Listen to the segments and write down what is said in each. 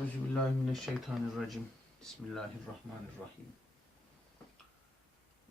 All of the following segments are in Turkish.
Euzubillahimineşşeytanirracim. Bismillahirrahmanirrahim.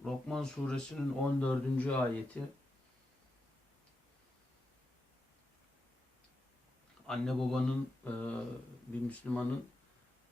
Lokman suresinin 14. ayeti anne babanın e, bir Müslümanın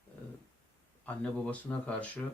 e, anne babasına karşı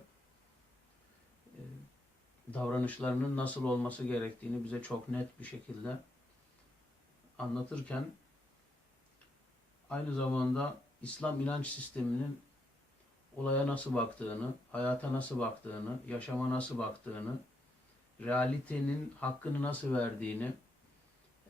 e, davranışlarının nasıl olması gerektiğini bize çok net bir şekilde anlatırken aynı zamanda İslam inanç sisteminin olaya nasıl baktığını, hayata nasıl baktığını, yaşama nasıl baktığını, realitenin hakkını nasıl verdiğini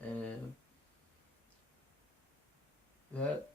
e, ve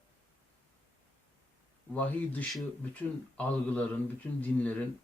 vahiy dışı bütün algıların, bütün dinlerin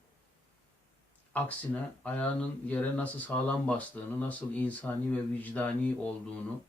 aksine ayağının yere nasıl sağlam bastığını, nasıl insani ve vicdani olduğunu,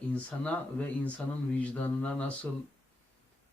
insana ve insanın vicdanına nasıl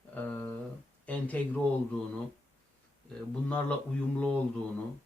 e, entegre olduğunu, e, bunlarla uyumlu olduğunu,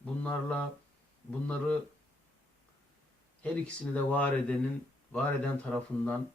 bunlarla bunları her ikisini de var edenin, var eden tarafından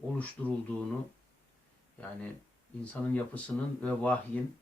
oluşturulduğunu, yani insanın yapısının ve vahyin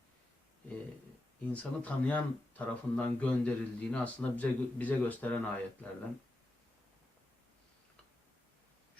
e, insanı tanıyan tarafından gönderildiğini aslında bize bize gösteren ayetlerden.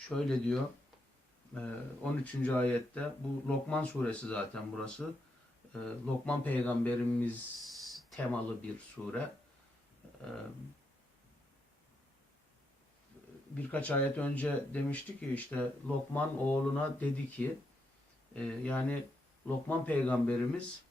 Şöyle diyor, 13. Ee, ayette bu Lokman suresi zaten burası. Ee, Lokman peygamberimiz temalı bir sure. Ee, birkaç ayet önce demişti ki işte Lokman oğluna dedi ki e, yani Lokman peygamberimiz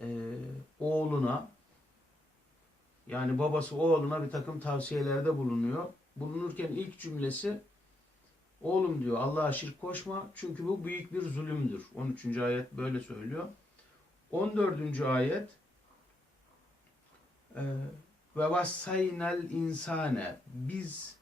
e, oğluna yani babası oğluna bir takım tavsiyelerde bulunuyor. Bulunurken ilk cümlesi Oğlum diyor Allah'a şirk koşma çünkü bu büyük bir zulümdür. 13. ayet böyle söylüyor. 14. ayet e, ve vassaynel insane biz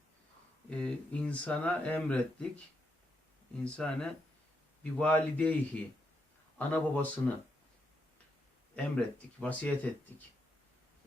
e, insana emrettik insane bir valideyhi ana babasını emrettik, vasiyet ettik.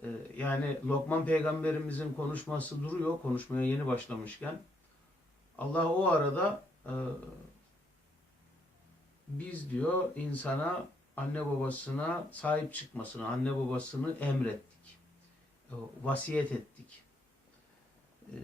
E, yani Lokman peygamberimizin konuşması duruyor, konuşmaya yeni başlamışken Allah o arada e, biz diyor insana anne babasına sahip çıkmasını, anne babasını emrettik. E, vasiyet ettik. E,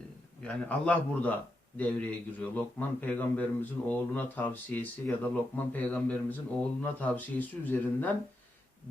yani Allah burada devreye giriyor. Lokman peygamberimizin oğluna tavsiyesi ya da Lokman peygamberimizin oğluna tavsiyesi üzerinden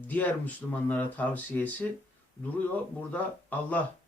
diğer Müslümanlara tavsiyesi duruyor. Burada Allah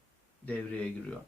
devreye giriyor.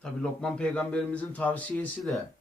Tabi Lokman peygamberimizin tavsiyesi de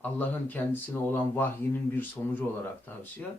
Allah'ın kendisine olan vahyinin bir sonucu olarak tavsiye.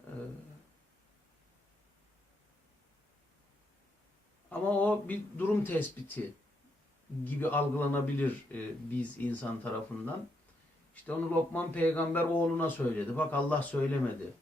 Ee, ama o bir durum tespiti gibi algılanabilir e, biz insan tarafından. İşte onu Lokman peygamber oğluna söyledi. Bak Allah söylemedi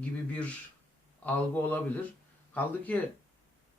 gibi bir algı olabilir. Kaldı ki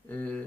e,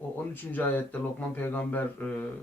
o 13. ayette Lokman peygamber e,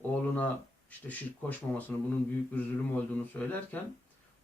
oğluna işte şirk koşmamasını, bunun büyük bir zulüm olduğunu söylerken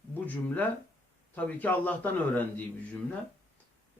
bu cümle tabii ki Allah'tan öğrendiği bir cümle.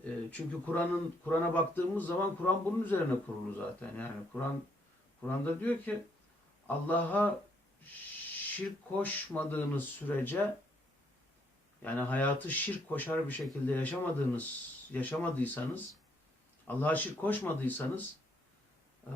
E, çünkü Kur'an'ın Kur'an'a baktığımız zaman Kur'an bunun üzerine kurulu zaten. Yani Kur'an Kur'an'da diyor ki Allah'a şirk koşmadığınız sürece yani hayatı şirk koşar bir şekilde yaşamadığınız yaşamadıysanız Allah'a şirk koşmadıysanız ee,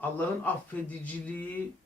Allah'ın affediciliği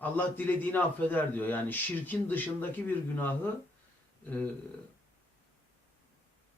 Allah dilediğini affeder diyor. Yani şirkin dışındaki bir günahı e,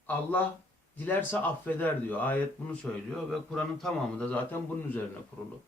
Allah dilerse affeder diyor. Ayet bunu söylüyor ve Kur'an'ın tamamı da zaten bunun üzerine kurulu.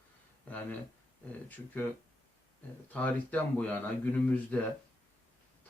Yani e, çünkü e, tarihten bu yana günümüzde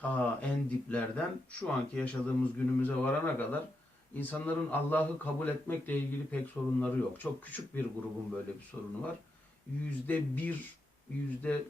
ta en diplerden şu anki yaşadığımız günümüze varana kadar İnsanların Allah'ı kabul etmekle ilgili pek sorunları yok. Çok küçük bir grubun böyle bir sorunu var. Yüzde bir, yüzde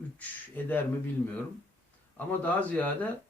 üç eder mi bilmiyorum. Ama daha ziyade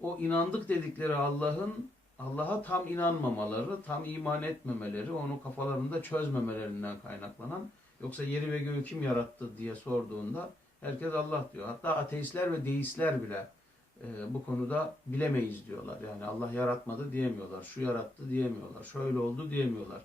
o inandık dedikleri Allah'ın Allah'a tam inanmamaları, tam iman etmemeleri, onu kafalarında çözmemelerinden kaynaklanan yoksa yeri ve göğü kim yarattı diye sorduğunda herkes Allah diyor. Hatta ateistler ve deistler bile e, bu konuda bilemeyiz diyorlar. Yani Allah yaratmadı diyemiyorlar. Şu yarattı diyemiyorlar. Şöyle oldu diyemiyorlar.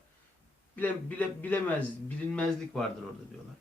bile, bile, bilemez, bilinmezlik vardır orada diyorlar.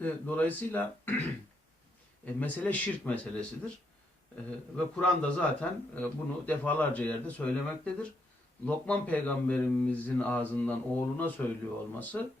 E, Dolayısıyla e, mesele şirk meselesidir. E, ve Kur'an da zaten e, bunu defalarca yerde söylemektedir. Lokman peygamberimizin ağzından oğluna söylüyor olması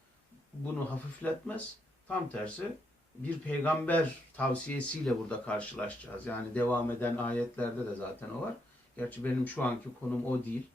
bunu hafifletmez. Tam tersi bir peygamber tavsiyesiyle burada karşılaşacağız. Yani devam eden ayetlerde de zaten o var. Gerçi benim şu anki konum o değil.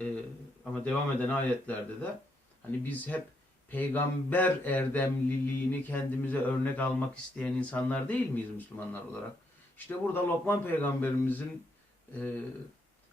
Ee, ama devam eden ayetlerde de hani biz hep peygamber erdemliliğini kendimize örnek almak isteyen insanlar değil miyiz Müslümanlar olarak? İşte burada Lokman peygamberimizin e,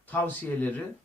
tavsiyeleri,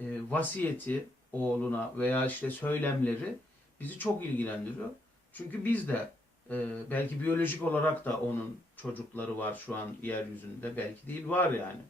e, vasiyeti oğluna veya işte söylemleri bizi çok ilgilendiriyor. Çünkü biz de e, belki biyolojik olarak da onun çocukları var şu an yeryüzünde. Belki değil var yani.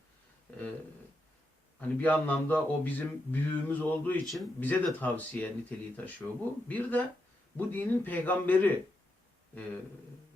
E, hani bir anlamda o bizim büyüğümüz olduğu için bize de tavsiye niteliği taşıyor bu. Bir de bu dinin peygamberi e,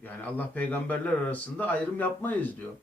yani Allah peygamberler arasında ayrım yapmayız diyor.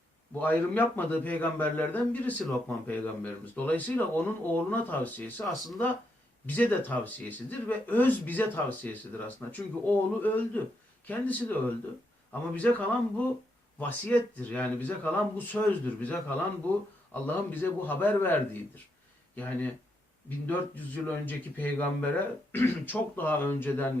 Bu ayrım yapmadığı peygamberlerden birisi Lokman peygamberimiz. Dolayısıyla onun oğluna tavsiyesi aslında bize de tavsiyesidir ve öz bize tavsiyesidir aslında. Çünkü oğlu öldü. Kendisi de öldü. Ama bize kalan bu vasiyettir. Yani bize kalan bu sözdür. Bize kalan bu Allah'ın bize bu haber verdiğidir. Yani 1400 yıl önceki peygambere çok daha önceden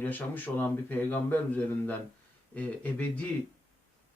yaşamış olan bir peygamber üzerinden e, ebedi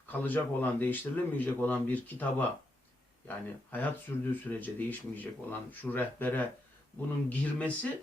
kalacak olan, değiştirilemeyecek olan bir kitaba yani hayat sürdüğü sürece değişmeyecek olan şu rehbere bunun girmesi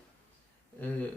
e,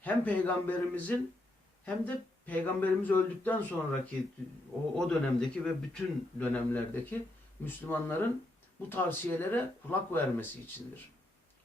hem peygamberimizin hem de peygamberimiz öldükten sonraki o, dönemdeki ve bütün dönemlerdeki Müslümanların bu tavsiyelere kulak vermesi içindir.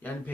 Yani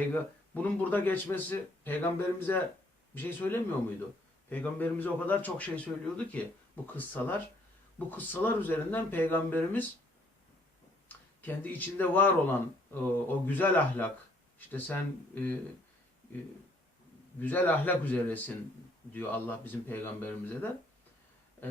bunun burada geçmesi peygamberimize bir şey söylemiyor muydu? Peygamberimize o kadar çok şey söylüyordu ki bu kıssalar. Bu kıssalar üzerinden peygamberimiz kendi içinde var olan o, o güzel ahlak, işte sen e, e, güzel ahlak üzeresin diyor Allah bizim peygamberimize de. E,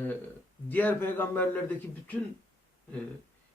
diğer peygamberlerdeki bütün e,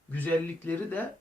güzellikleri de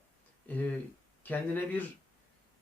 e, kendine bir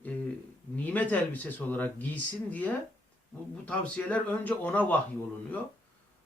e, nimet elbisesi olarak giysin diye bu, bu tavsiyeler önce ona vahiy olunuyor.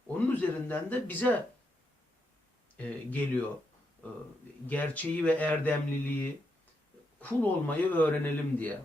Onun üzerinden de bize e, geliyor. E, gerçeği ve erdemliliği, kul olmayı öğrenelim diye.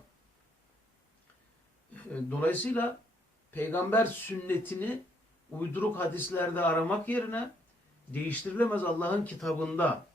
E, dolayısıyla peygamber sünnetini uyduruk hadislerde aramak yerine değiştirilemez Allah'ın kitabında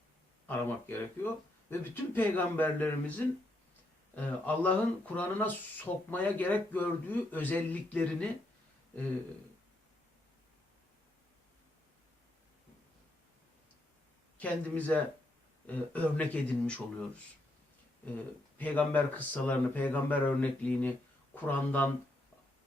aramak gerekiyor. Ve bütün peygamberlerimizin e, Allah'ın Kur'an'ına sokmaya gerek gördüğü özelliklerini e, kendimize örnek edinmiş oluyoruz. Peygamber kıssalarını, peygamber örnekliğini Kur'an'dan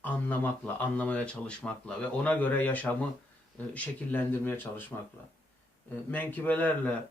anlamakla, anlamaya çalışmakla ve ona göre yaşamı şekillendirmeye çalışmakla, menkibelerle,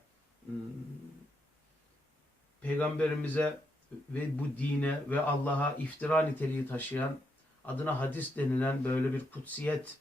peygamberimize ve bu dine ve Allah'a iftira niteliği taşıyan adına hadis denilen böyle bir kutsiyet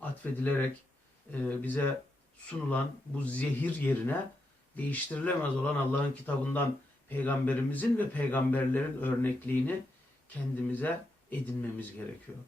atfedilerek e, bize sunulan bu zehir yerine değiştirilemez olan Allah'ın kitabından peygamberimizin ve peygamberlerin örnekliğini kendimize edinmemiz gerekiyor.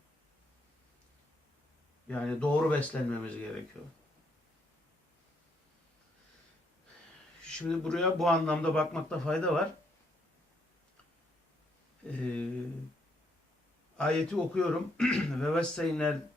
Yani doğru beslenmemiz gerekiyor. Şimdi buraya bu anlamda bakmakta fayda var. Ee, ayeti okuyorum. ve vesseynel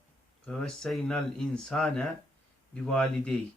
ve vesseynel insane bi validey.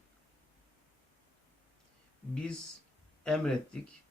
Biz emrettik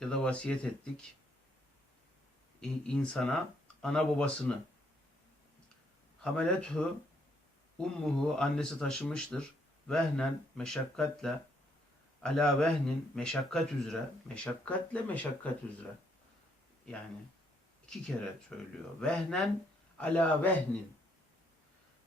ya da vasiyet ettik insana ana babasını hamelethu ummuhu annesi taşımıştır vehnen meşakkatle ala vehnin meşakkat üzere meşakkatle meşakkat üzere yani iki kere söylüyor. Vehnen ala vehnin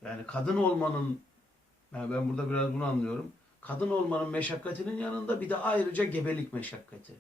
yani kadın olmanın yani ben burada biraz bunu anlıyorum. Kadın olmanın meşakkatinin yanında bir de ayrıca gebelik meşakkati.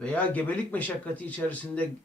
Veya gebelik meşakkati içerisinde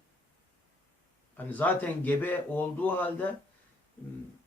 hani zaten gebe olduğu halde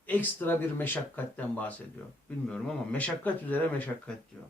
ekstra bir meşakkatten bahsediyor. Bilmiyorum ama meşakkat üzere meşakkat diyor.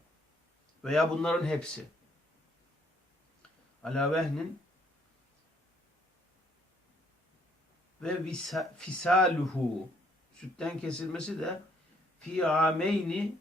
Veya bunların hepsi. ala vehnin ve visa- fisaluhu sütten kesilmesi de fi ameyni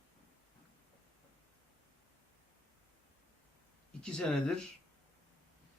iki senedir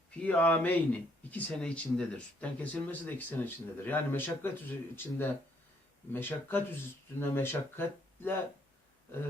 fi ameyni iki sene içindedir. Sütten kesilmesi de iki sene içindedir. Yani meşakkat içinde meşakkat üstüne meşakkatle e,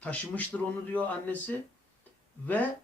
taşımıştır onu diyor annesi ve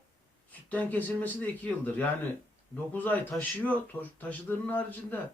sütten kesilmesi de iki yıldır. Yani 9 ay taşıyor. Taşıdığının haricinde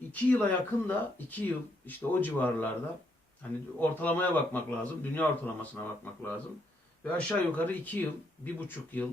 2 yıla yakın da 2 yıl işte o civarlarda hani ortalamaya bakmak lazım. Dünya ortalamasına bakmak lazım. Ve aşağı yukarı 2 yıl, bir buçuk yıl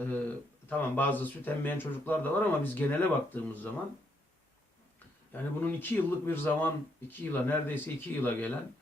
e, tamam bazı süt emmeyen çocuklar da var ama biz genele baktığımız zaman yani bunun 2 yıllık bir zaman, 2 yıla neredeyse 2 yıla gelen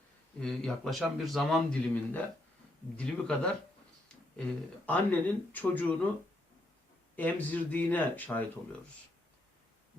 e, yaklaşan bir zaman diliminde dilimi kadar e, annenin çocuğunu emzirdiğine şahit oluyoruz.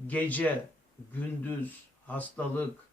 Gece, gündüz, hastalık,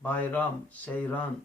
bayram, seyran,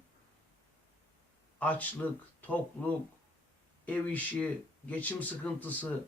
açlık, tokluk, ev işi, geçim sıkıntısı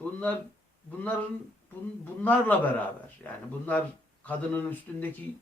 bunlar bunların bun- bunlarla beraber yani bunlar kadının üstündeki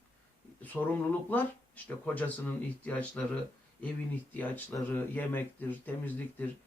sorumluluklar işte kocasının ihtiyaçları, evin ihtiyaçları, yemektir, temizliktir.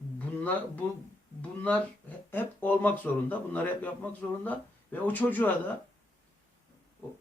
Bunlar bu bunlar hep olmak zorunda. Bunları hep yapmak zorunda ve o çocuğa da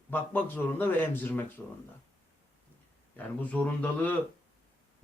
bakmak zorunda ve emzirmek zorunda. Yani bu zorundalığı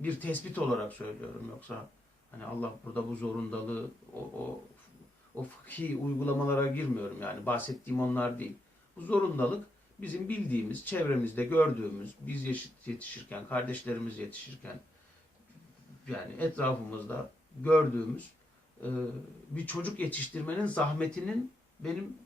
bir tespit olarak söylüyorum yoksa hani Allah burada bu zorundalığı o, o, o fıkhi uygulamalara girmiyorum yani bahsettiğim onlar değil. Bu zorundalık bizim bildiğimiz, çevremizde gördüğümüz, biz yetişirken, kardeşlerimiz yetişirken yani etrafımızda gördüğümüz e, bir çocuk yetiştirmenin zahmetinin benim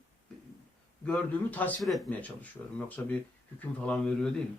gördüğümü tasvir etmeye çalışıyorum. Yoksa bir hüküm falan veriyor değilim.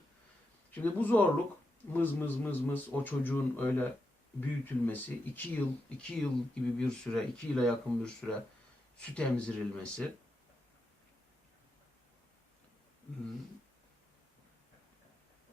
Şimdi bu zorluk mız mız mız mız o çocuğun öyle büyütülmesi, iki yıl, iki yıl gibi bir süre, iki yıla yakın bir süre süt emzirilmesi, Hmm.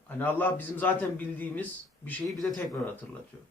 Hani Allah bizim zaten bildiğimiz bir şeyi bize tekrar hatırlatıyor.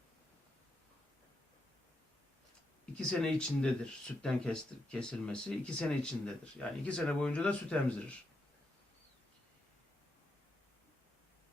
İki sene içindedir sütten kestir, kesilmesi. iki sene içindedir. Yani iki sene boyunca da süt emzirir.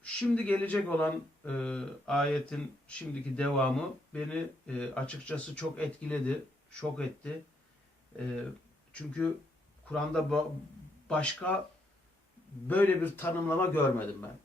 Şimdi gelecek olan e, ayetin şimdiki devamı beni e, açıkçası çok etkiledi, şok etti. E, çünkü Kur'an'da ba- başka böyle bir tanımlama görmedim ben.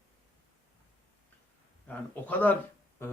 Yani o kadar e,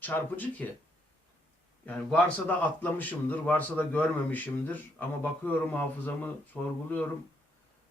çarpıcı ki. Yani varsa da atlamışımdır, varsa da görmemişimdir ama bakıyorum hafızamı sorguluyorum.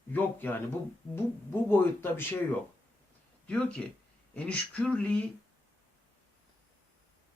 Yok yani bu bu bu boyutta bir şey yok. Diyor ki enişkürli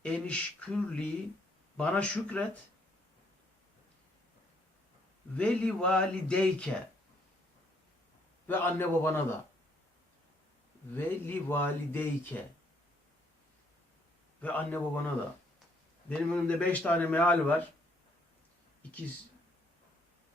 enişkürli bana şükret ve li valideyke ve anne babana da ve li valideyke ve anne babana da benim önümde beş tane meal var. İkiz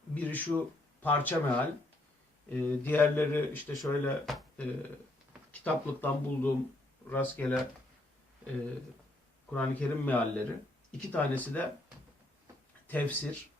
biri şu parça meal. Ee, diğerleri işte şöyle e, kitaplıktan bulduğum rastgele e, Kur'an-ı Kerim mealleri. İki tanesi de tefsir.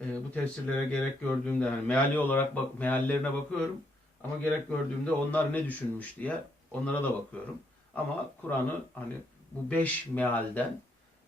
E, bu tefsirlere gerek gördüğümde yani meali olarak bak, meallerine bakıyorum ama gerek gördüğümde onlar ne düşünmüş diye onlara da bakıyorum. Ama Kur'an'ı hani bu beş mealden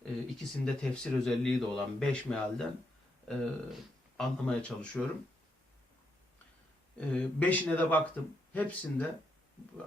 e, ikisinde tefsir özelliği de olan beş mealden e, anlamaya çalışıyorum. E, beşine de baktım. Hepsinde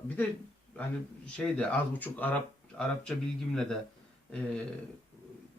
bir de hani şeyde az buçuk Arap Arapça bilgimle de e,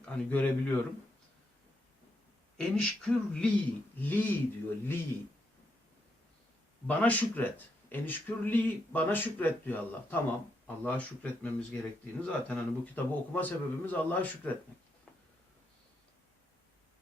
hani görebiliyorum. Enişkür li, li diyor, li. Bana şükret. Enişkür li, bana şükret diyor Allah. Tamam, Allah'a şükretmemiz gerektiğini zaten hani bu kitabı okuma sebebimiz Allah'a şükretmek.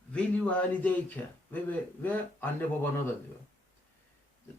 Veli valideyke ve, ve, ve anne babana da diyor.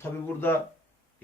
Tabi burada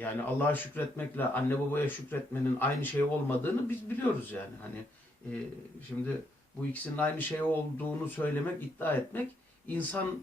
yani Allah'a şükretmekle anne babaya şükretmenin aynı şey olmadığını biz biliyoruz yani. Hani e, şimdi bu ikisinin aynı şey olduğunu söylemek, iddia etmek insan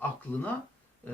aklına, e,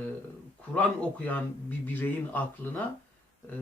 Kur'an okuyan bir bireyin aklına e,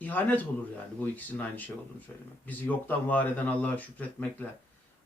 ihanet olur yani bu ikisinin aynı şey olduğunu söylemek. Bizi yoktan var eden Allah'a şükretmekle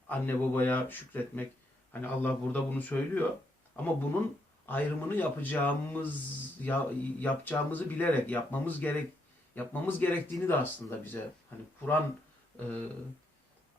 anne babaya şükretmek. Hani Allah burada bunu söylüyor. Ama bunun ayrımını yapacağımız ya, yapacağımızı bilerek yapmamız gerek yapmamız gerektiğini de aslında bize hani Kur'an e,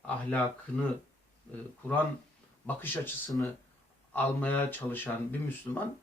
ahlakını e, Kur'an bakış açısını almaya çalışan bir Müslüman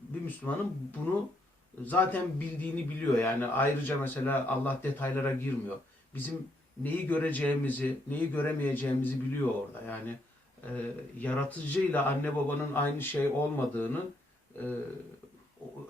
bir Müslümanın bunu zaten bildiğini biliyor. Yani ayrıca mesela Allah detaylara girmiyor. Bizim neyi göreceğimizi, neyi göremeyeceğimizi biliyor orada. Yani e, yaratıcıyla anne babanın aynı şey olmadığını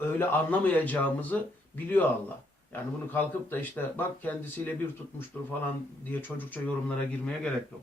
öyle anlamayacağımızı biliyor Allah. Yani bunu kalkıp da işte bak kendisiyle bir tutmuştur falan diye çocukça yorumlara girmeye gerek yok.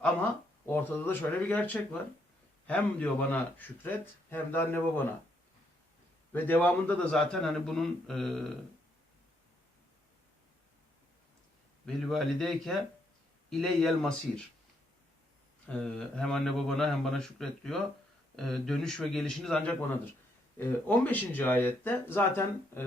Ama ortada da şöyle bir gerçek var. Hem diyor bana şükret hem de anne babana. Ve devamında da zaten hani bunun e, vel valideyke ileyyel masir. E, hem anne babana hem bana şükret diyor. E, dönüş ve gelişiniz ancak banadır. E, 15. ayette zaten e,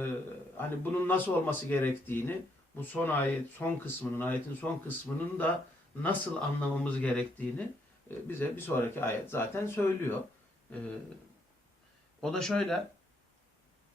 hani bunun nasıl olması gerektiğini bu son ayet, son kısmının, ayetin son kısmının da nasıl anlamamız gerektiğini e, bize bir sonraki ayet zaten söylüyor. E, o da şöyle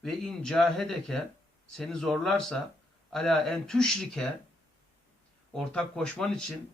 ve in cahedeke seni zorlarsa ala en tüşrike ortak koşman için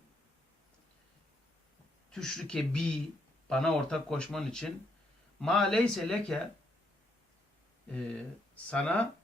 tüşrike bi bana ortak koşman için ma leyse leke e, sana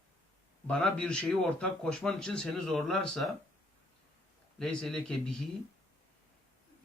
bana bir şeyi ortak koşman için seni zorlarsa leyse leke bihi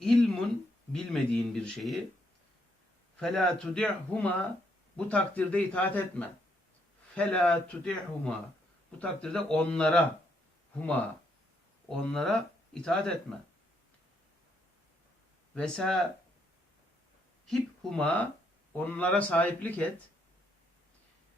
ilmun bilmediğin bir şeyi fela tudi'huma bu takdirde itaat etme. Fela tudi'huma bu takdirde onlara huma onlara itaat etme. Ve hip huma onlara sahiplik et.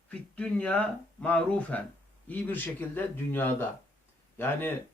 Fit dünya marufen iyi bir şekilde dünyada. Yani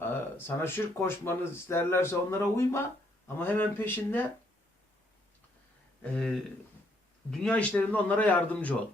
e, sana şirk koşmanı isterlerse onlara uyma ama hemen peşinde e, dünya işlerinde onlara yardımcı ol.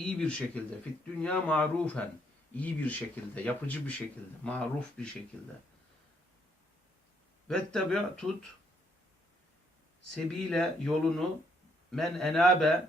iyi bir şekilde fit dünya marufen iyi bir şekilde yapıcı bir şekilde maruf bir şekilde. Ve tabi tut. Sebile yolunu men enabe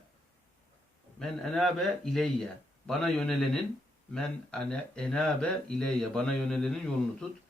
men enabe ileyye. Bana yönelenin. Men enabe ileyye. Bana yönelenin yolunu tut.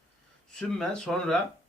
Sümme sonra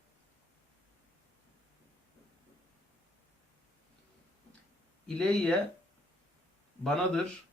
ileyye banadır.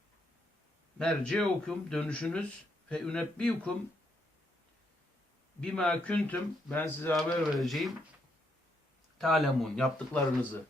Merciukum dönüşünüz fe ünebbiukum bima kuntum ben size haber vereceğim talemun yaptıklarınızı.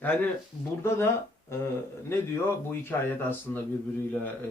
Yani burada da e, ne diyor? Bu iki aslında birbiriyle e,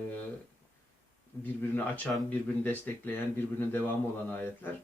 birbirini açan, birbirini destekleyen, birbirinin devamı olan ayetler.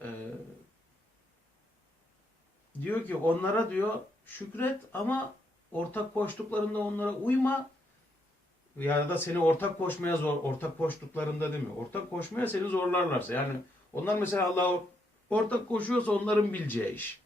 E, diyor ki onlara diyor şükret ama ortak koştuklarında onlara uyma ya da seni ortak koşmaya zor, ortak koştuklarında değil mi? Ortak koşmaya seni zorlarlarsa. Yani onlar mesela Allah ortak koşuyorsa onların bileceği iş.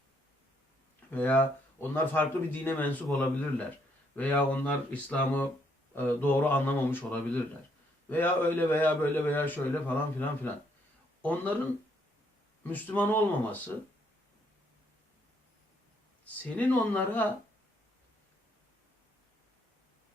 Veya onlar farklı bir dine mensup olabilirler. Veya onlar İslam'ı e, doğru anlamamış olabilirler. Veya öyle veya böyle veya şöyle falan filan filan. Onların Müslüman olmaması senin onlara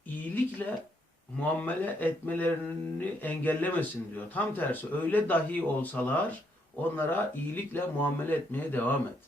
iyilikle muamele etmelerini engellemesin diyor. Tam tersi öyle dahi olsalar onlara iyilikle muamele etmeye devam et.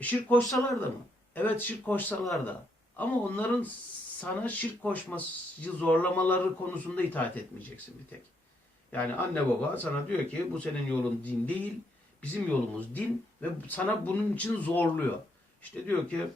E, şirk koşsalar da mı? Evet şirk koşsalar da. Ama onların sana şirk koşması zorlamaları konusunda itaat etmeyeceksin bir tek. Yani anne baba sana diyor ki bu senin yolun din değil, bizim yolumuz din ve sana bunun için zorluyor. İşte diyor ki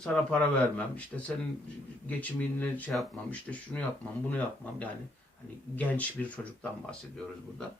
sana para vermem, işte senin geçiminle şey yapmam, işte şunu yapmam, bunu yapmam. Yani hani genç bir çocuktan bahsediyoruz burada.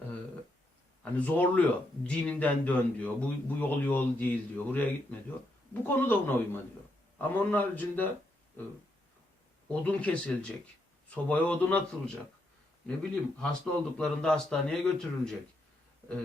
Ee, hani zorluyor. Dininden dön diyor. Bu, bu yol yol değil diyor. Buraya gitme diyor. Bu konuda ona uyma diyor. Ama onun haricinde e, odun kesilecek. Sobaya odun atılacak. Ne bileyim hasta olduklarında hastaneye götürülecek. E,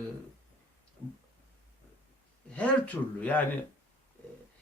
her türlü yani e,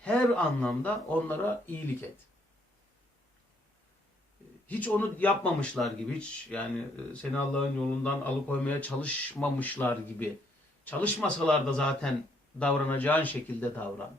her anlamda onlara iyilik et. Hiç onu yapmamışlar gibi, hiç yani e, seni Allah'ın yolundan alıkoymaya çalışmamışlar gibi. Çalışmasalar da zaten davranacağın şekilde davran.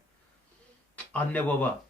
Anne baba.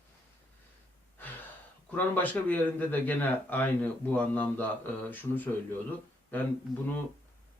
Kur'an'ın başka bir yerinde de gene aynı bu anlamda e, şunu söylüyordu. Ben bunu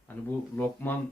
hani bu Lokman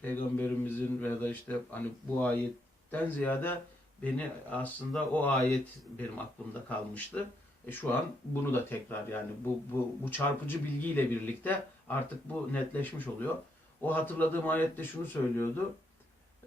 peygamberimizin veya da işte hani bu ayetten ziyade beni aslında o ayet benim aklımda kalmıştı. E şu an bunu da tekrar yani bu, bu, bu çarpıcı bilgiyle birlikte artık bu netleşmiş oluyor. O hatırladığım ayette şunu söylüyordu.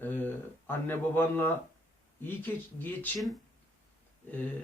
Ee, anne babanla iyi geçin e,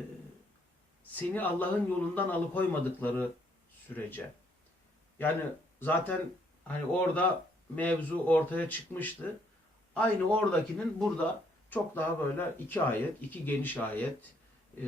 seni Allah'ın yolundan alıkoymadıkları sürece. Yani zaten hani orada mevzu ortaya çıkmıştı. Aynı oradakinin burada çok daha böyle iki ayet, iki geniş ayet, e,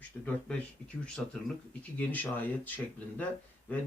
işte 4-5, 2-3 satırlık iki geniş ayet şeklinde ve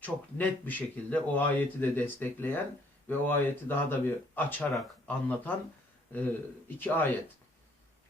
çok net bir şekilde o ayeti de destekleyen ve o ayeti daha da bir açarak anlatan e, iki ayet.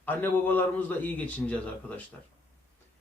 Anne babalarımızla iyi geçineceğiz arkadaşlar.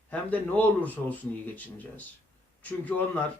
Hem de ne olursa olsun iyi geçineceğiz. Çünkü onlar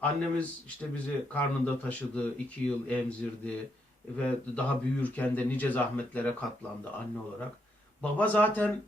annemiz işte bizi karnında taşıdı, iki yıl emzirdi ve daha büyürken de nice zahmetlere katlandı anne olarak. Baba zaten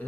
e,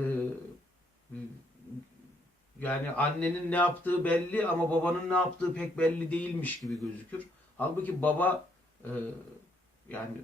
yani annenin ne yaptığı belli ama babanın ne yaptığı pek belli değilmiş gibi gözükür. Halbuki baba e, yani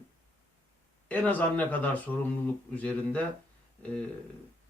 en az anne kadar sorumluluk üzerinde, e,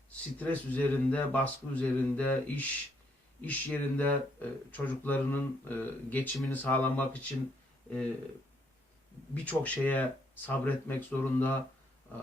stres üzerinde, baskı üzerinde, iş iş yerinde e, çocuklarının e, geçimini sağlamak için e, birçok şeye sabretmek zorunda. E,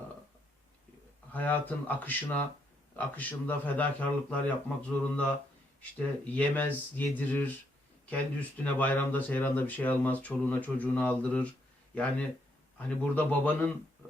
hayatın akışına akışında fedakarlıklar yapmak zorunda. İşte yemez, yedirir. Kendi üstüne bayramda, seyranda bir şey almaz. Çoluğuna, çocuğuna aldırır. Yani hani burada babanın e,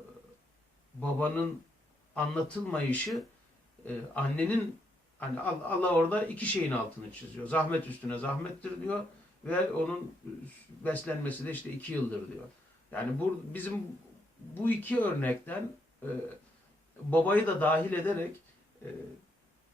babanın anlatılmayışı e, annenin hani Allah orada iki şeyin altını çiziyor. Zahmet üstüne zahmettir diyor ve onun beslenmesi de işte iki yıldır diyor. Yani bu bizim bu iki örnekten e, babayı da dahil ederek e,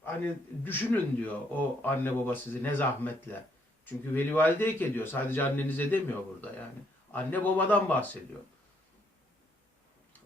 hani düşünün diyor o anne baba sizi ne zahmetle. Çünkü veli valideyke diyor. Sadece annenize demiyor burada yani. Anne babadan bahsediyor.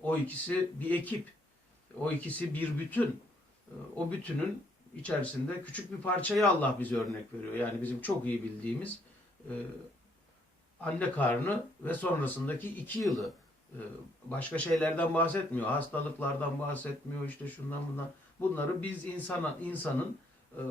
O ikisi bir ekip. O ikisi bir bütün. E, O bütünün içerisinde küçük bir parçayı Allah bize örnek veriyor. Yani bizim çok iyi bildiğimiz e, anne karnı ve sonrasındaki iki yılı. E, Başka şeylerden bahsetmiyor. Hastalıklardan bahsetmiyor. işte şundan bundan. Bunları biz insana, insanın e,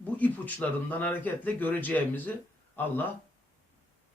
bu ipuçlarından hareketle göreceğimizi Allah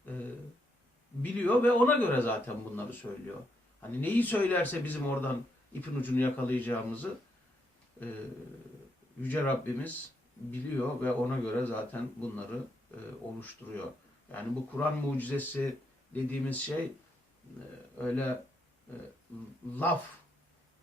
e, biliyor ve ona göre zaten bunları söylüyor. Hani neyi söylerse bizim oradan ipin ucunu yakalayacağımızı Yüce Rabbimiz biliyor ve ona göre zaten bunları e, oluşturuyor. Yani bu Kur'an mucizesi dediğimiz şey e, öyle e, laf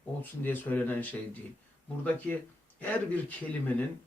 olsun diye söylenen şey değil. Buradaki her bir kelimenin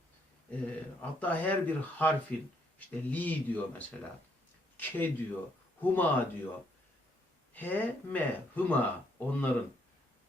e, hatta her bir harfin işte li diyor mesela, ke diyor, huma diyor, he, me, huma onların.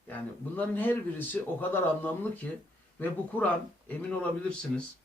Yani bunların her birisi o kadar anlamlı ki ve bu Kur'an emin olabilirsiniz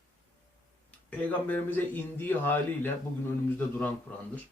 peygamberimize indiği haliyle bugün önümüzde duran Kur'an'dır.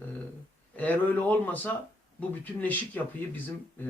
Ee, eğer öyle olmasa bu bütünleşik yapıyı bizim e,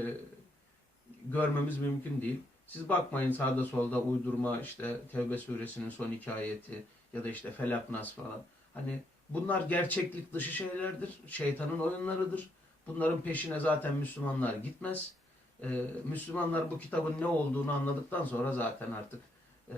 görmemiz mümkün değil. Siz bakmayın sağda solda uydurma işte Tevbe suresinin son iki ayeti ya da işte Felak Nas falan. Hani bunlar gerçeklik dışı şeylerdir. Şeytanın oyunlarıdır. Bunların peşine zaten Müslümanlar gitmez. Ee, Müslümanlar bu kitabın ne olduğunu anladıktan sonra zaten artık e,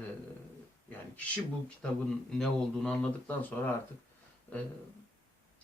yani kişi bu kitabın ne olduğunu anladıktan sonra artık e,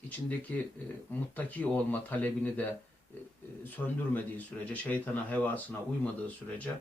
içindeki e, muttaki olma talebini de e, e, söndürmediği sürece, şeytana, hevasına uymadığı sürece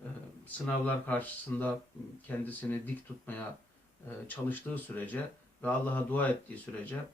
e, sınavlar karşısında kendisini dik tutmaya e, çalıştığı sürece ve Allah'a dua ettiği sürece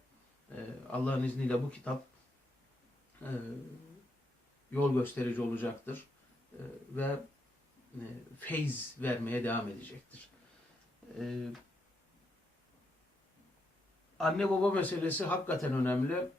e, Allah'ın izniyle bu kitap e, yol gösterici olacaktır e, ve e, feyz vermeye devam edecektir. E, anne baba meselesi hakikaten önemli.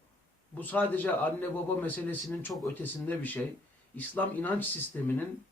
Bu sadece anne baba meselesinin çok ötesinde bir şey. İslam inanç sisteminin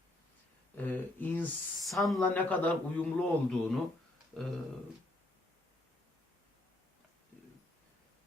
e, insanla ne kadar uyumlu olduğunu, e,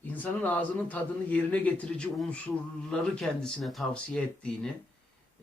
insanın ağzının tadını yerine getirici unsurları kendisine tavsiye ettiğini,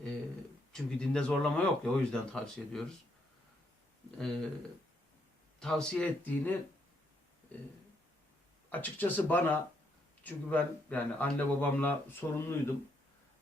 e, çünkü dinde zorlama yok ya o yüzden tavsiye ediyoruz. E, tavsiye ettiğini e, açıkçası bana çünkü ben yani anne babamla sorunluydum.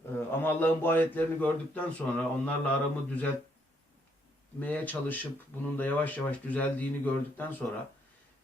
E, ama Allah'ın bu ayetlerini gördükten sonra onlarla aramı düzeltmeye çalışıp bunun da yavaş yavaş düzeldiğini gördükten sonra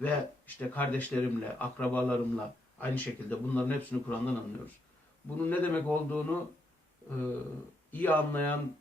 ve işte kardeşlerimle, akrabalarımla aynı şekilde bunların hepsini Kur'an'dan anlıyoruz. Bunun ne demek olduğunu e, iyi anlayan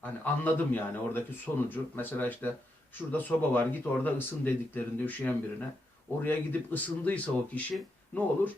hani anladım yani oradaki sonucu. Mesela işte şurada soba var git orada ısın dediklerinde üşüyen birine. Oraya gidip ısındıysa o kişi ne olur?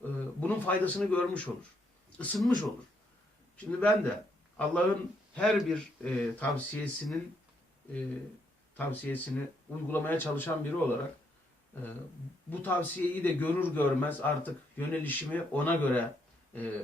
E, bunun faydasını görmüş olur. Isınmış olur. Şimdi ben de Allah'ın her bir e, tavsiyesinin e, tavsiyesini uygulamaya çalışan biri olarak e, bu tavsiyeyi de görür görmez artık yönelişimi ona göre e,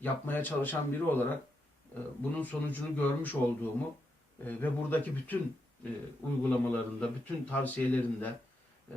yapmaya çalışan biri olarak e, bunun sonucunu görmüş olduğumu e, ve buradaki bütün e, uygulamalarında, bütün tavsiyelerinde e,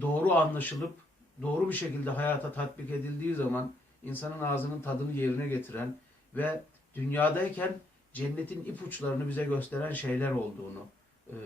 doğru anlaşılıp doğru bir şekilde hayata tatbik edildiği zaman insanın ağzının tadını yerine getiren ve dünyadayken cennetin ipuçlarını bize gösteren şeyler olduğunu e,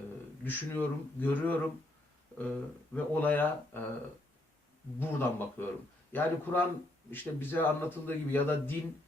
düşünüyorum, görüyorum e, ve olaya e, buradan bakıyorum. Yani Kur'an işte bize anlatıldığı gibi ya da din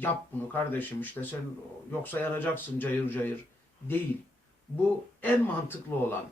yap bunu kardeşim işte sen yoksa yanacaksın cayır cayır değil. Bu en mantıklı olan,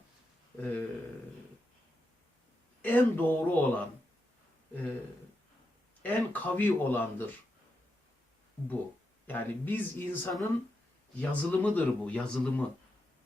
e, en doğru olan, e, en kavi olandır bu. Yani biz insanın yazılımıdır bu, yazılımı.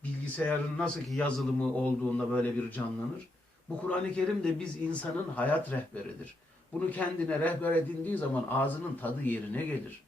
Bilgisayarın nasıl ki yazılımı olduğunda böyle bir canlanır. Bu Kur'an-ı Kerim de biz insanın hayat rehberidir. Bunu kendine rehber edindiği zaman ağzının tadı yerine gelir.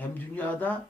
Hem dünyada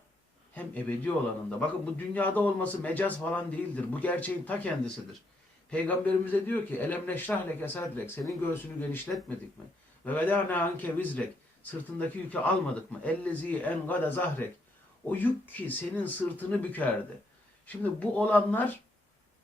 hem ebedi olanında. Bakın bu dünyada olması mecaz falan değildir. Bu gerçeğin ta kendisidir. Peygamberimize diyor ki elem neşrah leke sadrek senin göğsünü genişletmedik mi? Ve vedâne anke vizrek sırtındaki yükü almadık mı? Ellezî en gada zahrek o yük ki senin sırtını bükerdi. Şimdi bu olanlar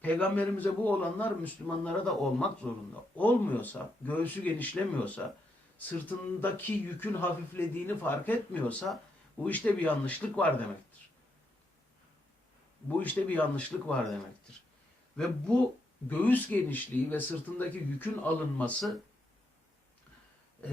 peygamberimize bu olanlar Müslümanlara da olmak zorunda. Olmuyorsa, göğsü genişlemiyorsa, sırtındaki yükün hafiflediğini fark etmiyorsa bu işte bir yanlışlık var demektir. Bu işte bir yanlışlık var demektir. Ve bu göğüs genişliği ve sırtındaki yükün alınması e,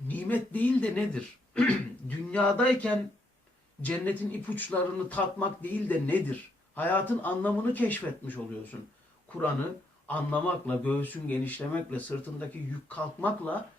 nimet değil de nedir? Dünyadayken cennetin ipuçlarını tatmak değil de nedir? Hayatın anlamını keşfetmiş oluyorsun. Kur'an'ı anlamakla, göğsün genişlemekle, sırtındaki yük kalkmakla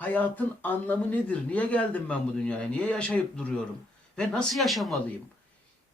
hayatın anlamı nedir? Niye geldim ben bu dünyaya? Niye yaşayıp duruyorum? Ve nasıl yaşamalıyım?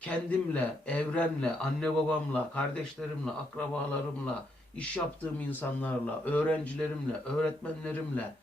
Kendimle, evrenle, anne babamla, kardeşlerimle, akrabalarımla, iş yaptığım insanlarla, öğrencilerimle, öğretmenlerimle,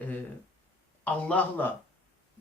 e, Allah'la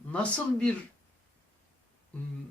nasıl bir hmm,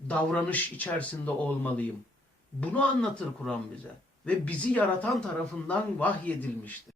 davranış içerisinde olmalıyım? Bunu anlatır Kur'an bize. Ve bizi yaratan tarafından vahyedilmiştir.